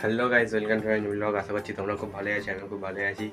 Hello guys welcome to my blog আশা করছি তোমরা খুব ভালো আছি আমি খুব ভালো আছি।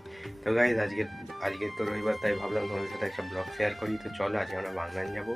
তো গাইজ আজকে আজকে তো রবিবার, তাই ভাবলাম তোমাদের সাথে একটা ব্লগ শেয়ার করি। তো চলো, আজকে আমরা বাংলান যাব।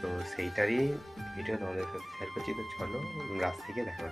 তো সেইটারই ভিডিও তোমাদের সাথে শেয়ার করছি। তো চলো রাস্তা থেকে দেখা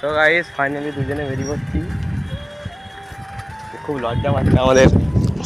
তো গাইজ ফাইনালি দুজনে বেরিয়ে পড়ছি। খুব লজ্জা পাচ্ছে আমাদের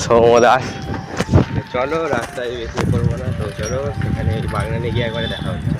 সৌম দাস তো চলো, রাস্তায় বেশি করব না। তো চলো, সেখানে বাগনানে গিয়ে একবারে দেখা হচ্ছে।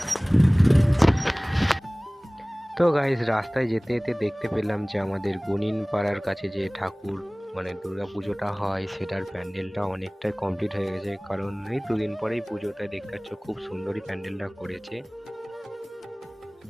তো গাইস রাস্তায় যেতে যেতে দেখতে পেলাম যে আমাদের গুনিন পাড়ার কাছে যে ঠাকুর মানে দুর্গা পুজোটা হয়, সেটার প্যান্ডেলটা অনেকটাই কমপ্লিট হয়ে গেছে। কারণ এই দুদিন পরেই পুজোটা দেখতে পাচ্ছ, খুব সুন্দরই প্যান্ডেলটা করেছে।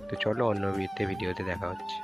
তো চলো অন্য ভিডিওতে ভিডিওতে দেখা হচ্ছে।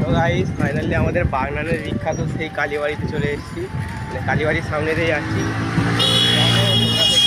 তো গাইস ফাইনালি আমাদের বাগনানের বিখ্যাত সেই কালীবাড়িতে চলে এসেছি। মানে কালীবাড়ির সামনে দিয়ে যাচ্ছি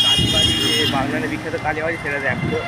কালীবাড়ি যে বাগনানের বিখ্যাত কালীবাড়ি, সেটা দেখো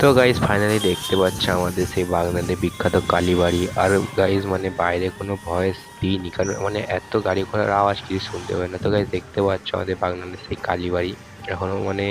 তো গাইজ ফাইনালি দেখতে পাচ্ছ আমাদের সেই বাগনাতে বিখ্যাত কালীবাড়ি। আর গাইজ মানে বাইরে কোনো ভয়েস দিইনি, কারণ মানে এত গাড়ি ঘোড়ার আওয়াজ কিছু শুনতে হয় না। তো গাইজ দেখতে পাচ্ছ আমাদের বাগনানের সেই কালীবাড়ি। এখনও মানে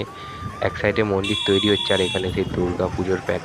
এক সাইডে মন্দির তৈরি হচ্ছে, আর এখানে সেই দুর্গা পুজোর প্যান,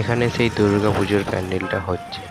এখানে সেই দুর্গা পুজোর প্যান্ডেলটা হচ্ছে।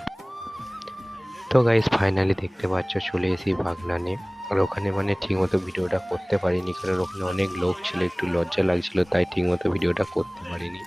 তো গাইজ ফাইনালি দেখতে পাচ্ছ চলে এসেছি বাগনানে। আর ওখানে মানে ঠিকমতো ভিডিওটা করতে পারিনি, কারণ ওখানে অনেক লোক ছিল, একটু লজ্জা লাগছিল, তাই ঠিকমতো ভিডিওটা করতে পারিনি।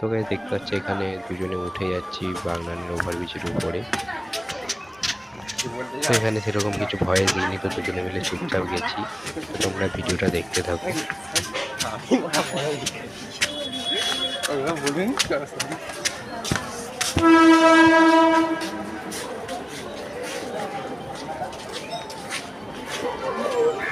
তো গাইজ দেখতে পাচ্ছি এখানে দুজনে উঠে যাচ্ছি বাগনানের ওভারব্রিজের উপরে। তো এখানে সেরকম কিছু ভয়েস দিইনি তো দুজনে মিলে চুপচাপ গেছি। তো তোমরা ভিডিওটা দেখতে থাকো।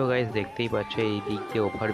তো গাইজ দেখতেই পাচ্ছ, এই দিক দিয়ে ওভার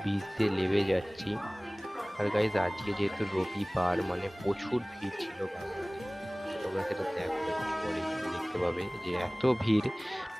ব্রিজ দিয়ে লেবে যাচ্ছি। আর গাইজ আজকে যেহেতু রবিবার মানে প্রচুর ভিড় ছিল তোমরা সেটা দেখো পরে দেখতে পাবে যে এত ভিড়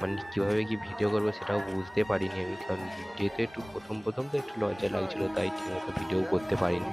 মানে কীভাবে কি ভিডিও করব সেটাও বুঝতে পারিনি আমি, কারণ যেহেতু একটু প্রথম প্রথম তো একটু লজ্জা লাগছিল, তাই ঠিকমতো ভিডিও করতে পারিনি।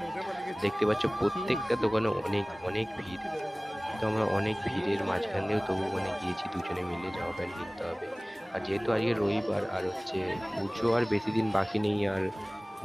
দেখতে পাচ্ছ প্রত্যেকটা দোকানে অনেক অনেক ভিড়। তো আমরা অনেক ভিড়ের মাঝখান দিয়েও তবু মানে গিয়েছি, দুজনে মিলে জামা প্যান্ট কিনতে হবে। আর যেহেতু আজকে রবিবার, আর হচ্ছে পুজো আর বেশি দিন বাকি নেই, আর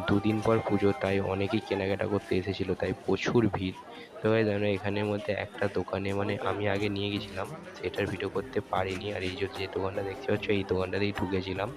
দুদিন পর পুজো, তাই অনেকেই কেনাকাটা করতে এসেছিল, তাই প্রচুর ভিড়। তো জানো, এখানের মধ্যে একটা দোকানে মানে আমি আগে নিয়ে গেছিলাম, সেটার ভিডিও করতে পারিনি, আর এই যে দোকানটা দেখতে পাচ্ছ, এই দোকানটাতেই ঢুকেছিলাম।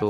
তো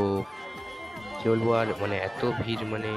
কী বলব, আর মানে এত ভিড় মানে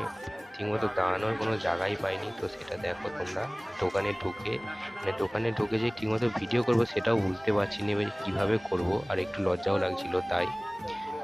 ঠিকমতো দাঁড়ানোর কোনো জায়গাই পাইনি। তো সেটা দেখো তোমরা। দোকানে ঢুকে মানে দোকানে ঢুকে যে ঠিকমতো ভিডিও করব সেটাও বুঝতে পারছি না এবার কীভাবে করব। আর একটু লজ্জাও লাগছিল তাই।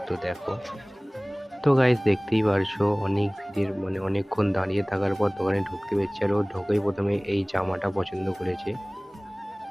তো দেখো। তো গাইজ দেখতেই পারছ, অনেক ভিড়ের মানে অনেকক্ষণ দাঁড়িয়ে থাকার পর দোকানে ঢুকতে পেরেছি আর ও ঢোকেই প্রথমে এই জামাটা পছন্দ করেছে।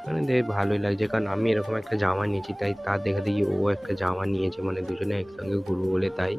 মানে দেখ ভালোই লাগছে। কারণ আমি এরকম একটা জামা নিয়েছি, তাই তার দেখে দেখি ও একটা জামা নিয়েছে মানে দুজনে একসঙ্গে ঘুরবো বলে তাই।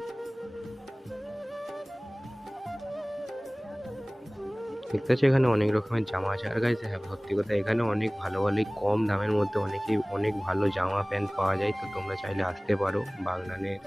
দেখতে পাচ্ছি এখানে অনেক রকমের জামা আছে। আর গাইজ হ্যাঁ সত্যি কথা, এখানে অনেক ভালো ভালোই কম দামের মধ্যে অনেকেই অনেক ভালো জামা প্যান্ট পাওয়া যায়। তো তোমরা চাইলে আসতে পারো। বাগনানের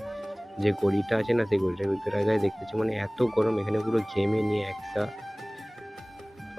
যে গলিটা আছে না, সেই গলিটার ভিতরে গায়ে দেখতেছি? মানে এত গরম, এখানে পুরো ঘেমে নিয়ে একটা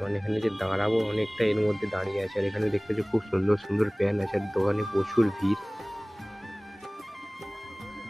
মানে এখানে যে দাঁড়াবো অনেকটা এর মধ্যে দাঁড়িয়ে আছে। আর এখানে দেখতেছি খুব সুন্দর সুন্দর প্যান্ট আছে। আর দোকানে প্রচুর ভিড়।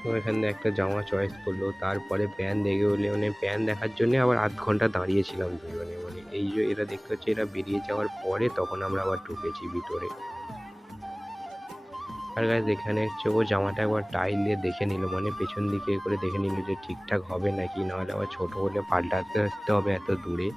তো এখানে একটা জামা চয়েস করল। তারপরে প্যান দেখে হলে মানে প্যান দেখার জন্য আবার আধ ঘণ্টা দাঁড়িয়েছিলাম দুজনে মানে এই যে এরা দেখতে হচ্ছে এরা বেরিয়ে যাওয়ার পরে তখন আমরা আবার ঢুকেছি ভিতরে। আর গাছ এখানে হচ্ছে ও জামাটা একবার টাইল দিয়ে দেখে নিল মানে পেছন দিকে করে দেখে নিল যে ঠিকঠাক হবে নাকি, নাহলে আবার ছোটো হলে পাল্টাতে আসতে হবে এত দূরে।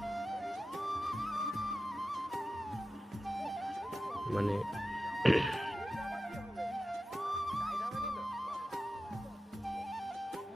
মানে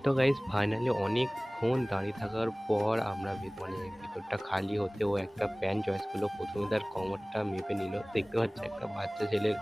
তো গাইজ ফাইনালি অনেকক্ষণ দাঁড়িয়ে থাকার পর আমরা মানে ভিতরটা খালি হতে ও একটা প্যান্ট চয়েস করল। প্রথমে তার কোমরটা মেপে নিল। দেখতে পাচ্ছি একটা বাচ্চা ছেলের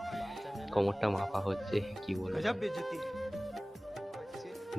কোমরটা মাপা হচ্ছে কি বলব।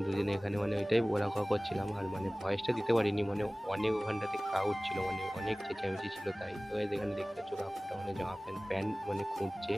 দুজনে এখানে মানে ওইটাই বলাকওয়া করছিলাম আর মানে ভয়েসটা দিতে পারিনি মানে অনেক ওখানটাতে ক্রাউড ছিল মানে অনেক চেঁচামেচি ছিল তাই। তো এখানে দেখতে পাচ্ছ কাপড়টা মানে জামা প্যান্ট প্যান্ট মানে খুঁজছে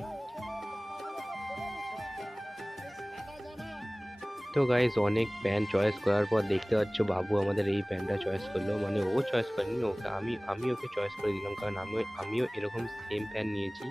তো গাইস অনেক প্যান্ট চয়েস করার পর দেখতে পাচ্ছ বাবু আমাদের এই প্যান্টটা চয়েস করল। মানে ও চয়েস করেনি, ওকে আমি আমি ওকে চয়েস করে দিলাম। কারণ আমি, আমিও এরকম সেম প্যান্ট নিয়েছি।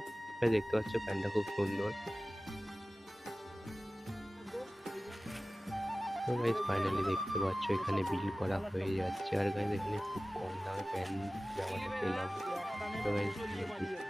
দেখতে পাচ্ছ প্যান্টটা খুব সুন্দর। তো গাইজ ফাইনালি দেখতে পাচ্ছ এখানে বিল করা হয়ে যাচ্ছে। আর গাইজ এখানে খুব কম দামে প্যান্ট জামাটা পেলাম। তো গাইজ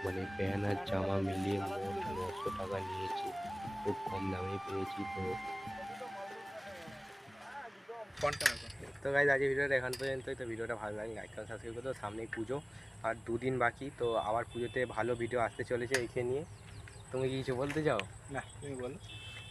মানে প্যান্ট আর জামা মিলিয়ে মোট নশো টাকা নিয়েছি। খুব কম দামে পেয়েছি তো। তো গাইজ আজকে ভিডিওটা এখান পর্যন্তই। তো ভিডিওটা ভালো লাগে লাইক করেন সাবস্ক্রাইব করতে সামনেই পুজো। আর দুদিন বাকি। তো আবার পুজোতে ভালো ভিডিও আসতে চলেছে একে নিয়ে। তুমি কি কিছু বলতে চাও? না তুমি বলো।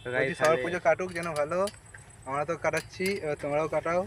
তো বলছি সবার পুজো কাটুক যেন ভালো। আমরা তো কাটাচ্ছি এবার তোমরাও কাটাও।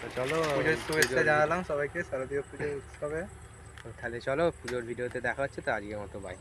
তো চলো পুজোর শুভেচ্ছা জানালাম সবাইকে। শারদীয় পুজোর উৎসবে। তাহলে চলো পুজোর ভিডিওতে দেখা হচ্ছে। তো আজকের মতো বাই